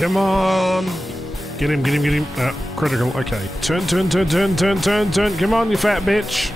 Come on! Get him, get him, get him. Uh, critical, okay. Turn, turn, turn, turn, turn, turn, turn. Come on, you fat bitch!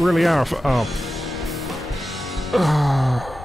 Really are. Oh.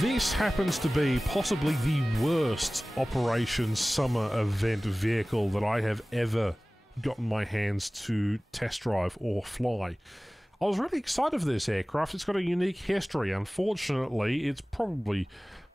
This happens to be possibly the worst Operation Summer event vehicle that I have ever gotten my hands to test drive or fly. I was really excited for this aircraft. It's got a unique history. Unfortunately, it's probably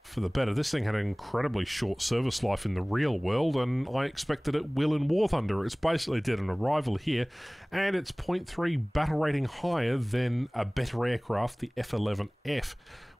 for the better. This thing had an incredibly short service life in the real world, and I expected it will in War Thunder. It's basically did an arrival here, and it's 0.3 battle rating higher than a better aircraft, the F-11F,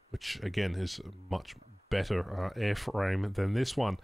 which again is a much better uh, airframe than this one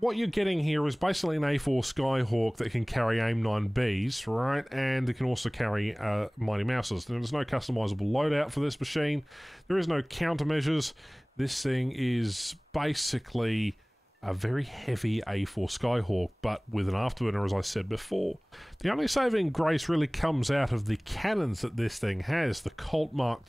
what you're getting here is basically an A4 Skyhawk that can carry AIM-9Bs, right? And it can also carry uh, Mighty Mouses. There's no customizable loadout for this machine. There is no countermeasures. This thing is basically a very heavy A4 Skyhawk, but with an afterburner, as I said before. The only saving grace really comes out of the cannons that this thing has, the Colt Mark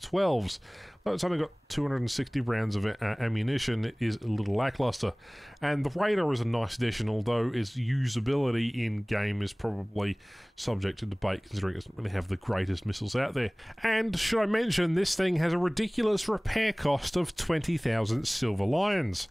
12s. Though it's only got 260 rounds of ammunition, it is a little lackluster. And the radar is a nice addition, although its usability in game is probably subject to debate, considering it doesn't really have the greatest missiles out there. And should I mention, this thing has a ridiculous repair cost of 20,000 Silver Lions.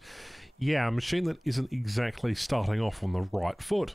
Yeah, a machine that isn't exactly starting off on the right foot.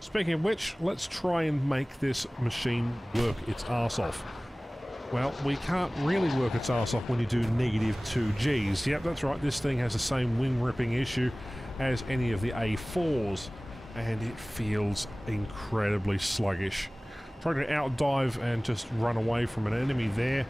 Speaking of which, let's try and make this machine work its arse off. Well, we can't really work its arse off when you do negative 2 Gs. Yep, that's right, this thing has the same wing ripping issue as any of the A4s, and it feels incredibly sluggish. Trying to outdive and just run away from an enemy there,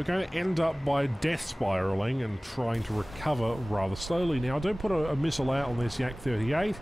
we're going to end up by death spiraling and trying to recover rather slowly. Now, I don't put a, a missile out on this Yak 38,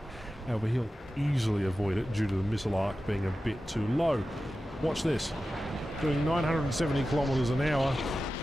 however, he'll easily avoid it due to the missile arc being a bit too low. Watch this doing 970 kilometers an hour,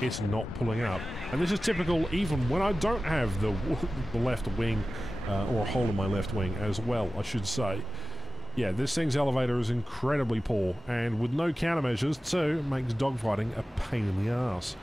it's not pulling up. And this is typical even when I don't have the, the left wing, uh, or a hole in my left wing as well, I should say. Yeah, this thing's elevator is incredibly poor, and with no countermeasures, too, makes dogfighting a pain in the ass.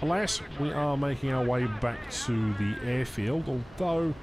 Alas, we are making our way back to the airfield, although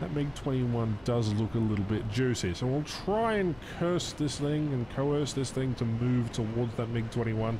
that MiG-21 does look a little bit juicy. So we'll try and curse this thing and coerce this thing to move towards that MiG-21.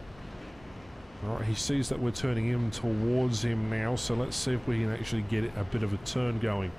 Alright, he sees that we're turning him towards him now, so let's see if we can actually get a bit of a turn going.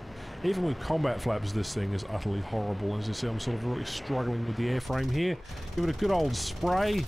Even with combat flaps, this thing is utterly horrible. As you see, I'm sort of really struggling with the airframe here. Give it a good old spray.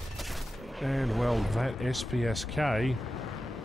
And, well, that SPSK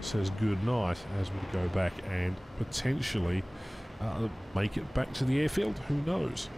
says good night as we go back and potentially uh, make it back to the airfield, who knows.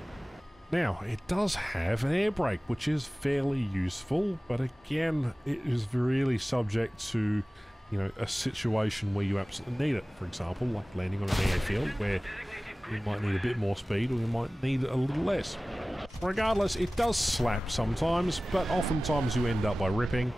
Now, it does have an air brake, which is fairly useful, but again, it is really subject to, you know, a situation where you absolutely need it. For example, like landing on an airfield where you might need a bit more speed or you might need a little less. Regardless, it does slap sometimes, but oftentimes you end up by ripping,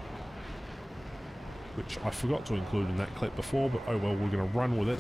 which I forgot to include in that clip before, but oh well, we're going to run with it.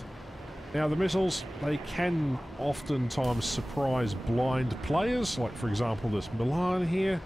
Now the missiles, they can oftentimes surprise blind players, like for example this Milan here.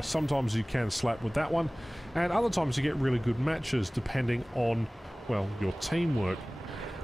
Sometimes you can slap with that one, and other times you get really good matches depending on, well, your teamwork.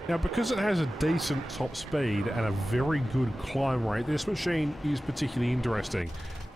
Now because it has a decent top speed and a very good climb rate, this machine is particularly interesting.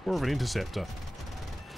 More of an interceptor.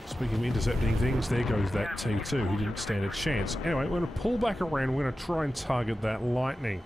Speaking of intercepting things, there goes that T2. He didn't stand a chance. Anyway, we're going to pull back around. We're going to try and target that lightning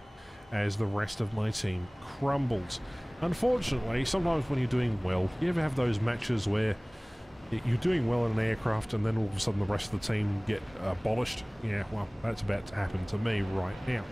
as the rest of my team crumbles. Unfortunately, sometimes when you're doing well, you ever have those matches where you're doing well in an aircraft and then all of a sudden the rest of the team get uh, abolished? Yeah, well, that's about to happen to me right now.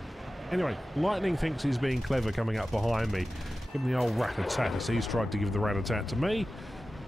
Anyway, Lightning thinks he's being clever coming up behind me. Give him the old rat-a-tat as he's tried to give the rat-a-tat to me.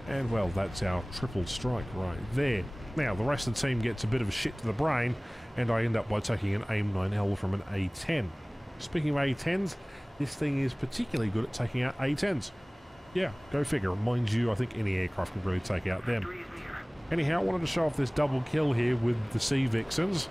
And well, that's our triple strike right there. Now, the rest of the team gets a bit of a shit to the brain, and I end up by taking an AIM-9L from an A-10. Speaking of A-10s, this thing is particularly good at taking out A-10s. Yeah, go figure. Mind you, I think any aircraft can really take out them. Anyhow, I wanted to show off this double kill here with the Sea Vixens,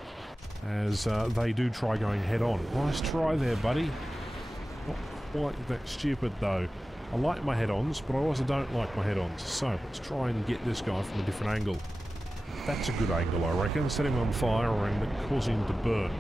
as uh, they do try going head on. Nice try there, buddy. Not quite that stupid, though. I like my head-ons, but I also don't like my head-ons. So, let's try and get this guy from a different angle. That's a good angle, I reckon. Set him on fire and cause him to burn.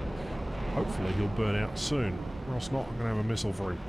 Hopefully he'll burn out soon, or else not, I'm going to have a missile for him.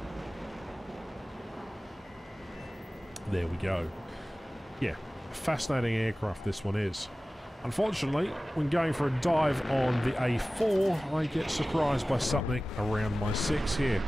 There we go. Yeah, fascinating aircraft this one is. Unfortunately, when going for a dive on the A4, I get surprised by something around my 6 here.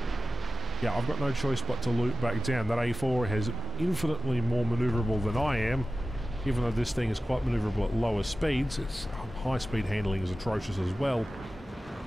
Yeah, I've got no choice but to loop back down. That A4 has infinitely more manoeuvrable than I am, even though this thing is quite manoeuvrable at lower speeds. Its um, high-speed handling is atrocious as well.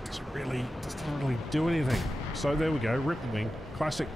It really doesn't really do anything. So there we go, rip wing. Classic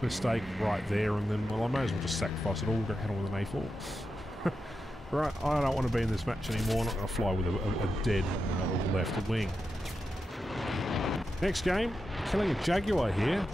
mistake right there, and then, well, I may as well just sacrifice it all, go head on with an A4. Right, I don't want to be in this match anymore. I'm not going to fly with a, a, a dead uh, left wing. Next game, killing a Jaguar here.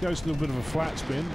Goes to a bit of a flat spin,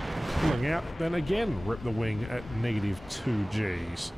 pulling out, then again rip the wing at negative 2 Gs.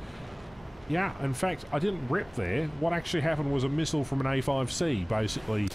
Yeah, in fact, I didn't rip there. What actually happened was a missile from an A5C basically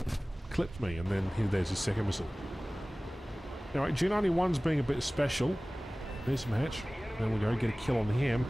clipped me, and then here, there's his second missile. Now, G91's being a bit special. There's match. There we go, get a kill on him.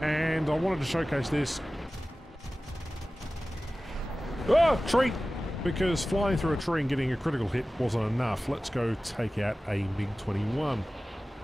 And I wanted to showcase this. Ah, oh, tree! Because flying through a tree and getting a critical hit wasn't enough. Let's go take out a MiG-21.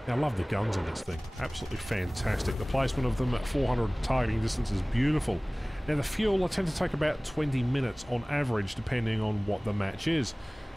Now, I love the guns in this thing. Absolutely fantastic. The placement of them at 400 targeting distance is beautiful. Now, the fuel, I tend to take about 20 minutes on average, depending on what the match is.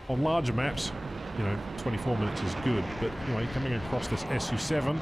On larger maps, you know, 24 minutes is good, but anyway, coming across this SU-7,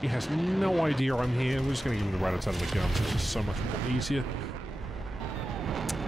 he has no idea I'm here. We're just going to give him the rat of the guns. It's just so much more easier.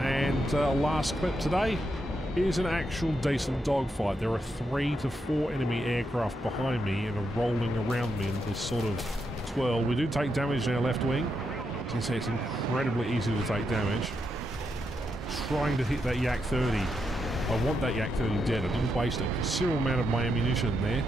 And uh, last clip today is an actual decent dogfight. There are three to four enemy aircraft behind me and are rolling around me in this sort of twirl. We do take damage in our left wing. As you can see, it's incredibly easy to take damage. Trying to hit that Yak 30 I want that Yak 30 dead. I didn't waste a considerable amount of my ammunition there.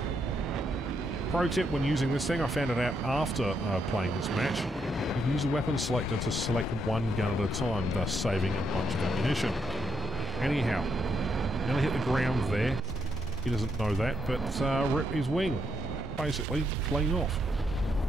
Pro tip when using this thing, I found it out after uh, playing this match. You can use the weapon selector to select one gun at a time, thus saving a bunch of ammunition. Anyhow, I'm to hit the ground there. He doesn't know that, but uh, rip his wing. Basically, flying off.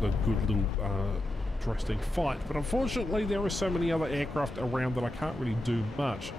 A good little uh, interesting fight, but unfortunately there are so many other aircraft around that I can't really do much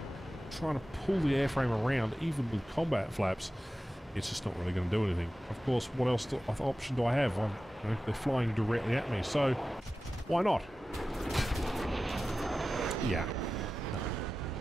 trying to pull the airframe around, even with combat flaps, it's just not really going to do anything. Of course, what else do, option do I have? Know, they're flying directly at me, so why not? Yeah.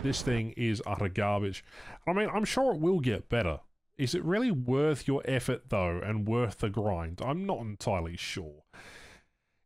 This thing is utter garbage. I mean, I'm sure it will get better. Is it really worth your effort, though, and worth the grind? I'm not entirely sure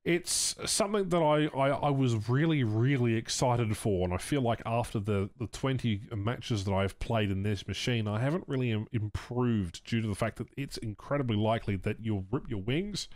it's something that I, I, I, was really, really excited for, and I feel like after the, the 20 matches that I've played in this machine, I haven't really Im improved due to the fact that it's incredibly likely that you'll rip your wings,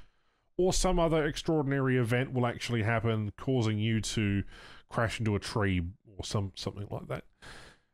or some other extraordinary event will actually happen, causing you to crash into a tree or some something like that.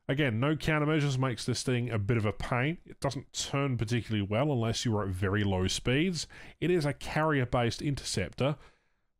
Again, no countermeasures makes this thing a bit of a pain. It doesn't turn particularly well unless you are at very low speeds. It is a carrier-based interceptor,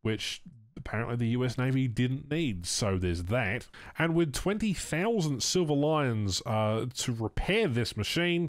which apparently the US Navy didn't need, so there's that. And with 20,000 Silver Lions uh, to repair this machine,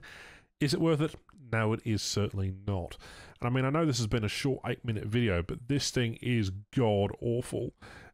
is it worth it? No, it is certainly not. And I mean, I know this has been a short 8 minute video, but this thing is god awful.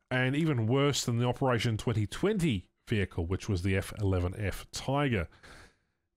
And even worse than the Operation 2020 vehicle, which was the F 11F Tiger.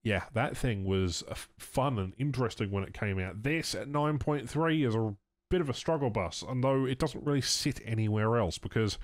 Yeah, that thing was fun and interesting when it came out. This at 9.3 is a bit of a struggle bus, and though it doesn't really sit anywhere else because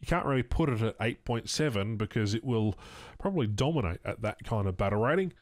you can't really put it at 8.7 because it will probably dominate at that kind of battle rating.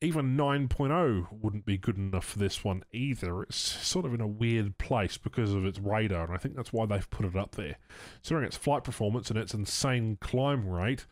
Even 9.0 wouldn't be good enough for this one either. It's sort of in a weird place because of its radar, and I think that's why they've put it up there. Considering its flight performance and its insane climb rate,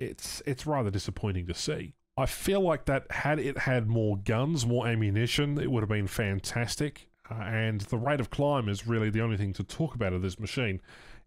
it's it's rather disappointing to see. I feel like that had it had more guns, more ammunition, it would have been fantastic. Uh, and the rate of climb is really the only thing to talk about of this machine.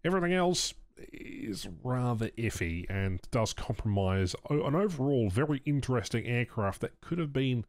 Everything else is rather iffy and does compromise an overall very interesting aircraft that could have been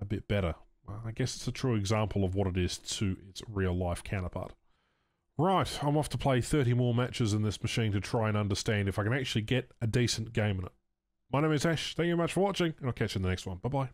a bit better. Well, I guess it's a true example of what it is to its real life counterpart. Right, I'm off to play 30 more matches in this machine to try and understand if I can actually get a decent game in it. My name is Ash, thank you very much for watching, and I'll catch you in the next one. Bye bye.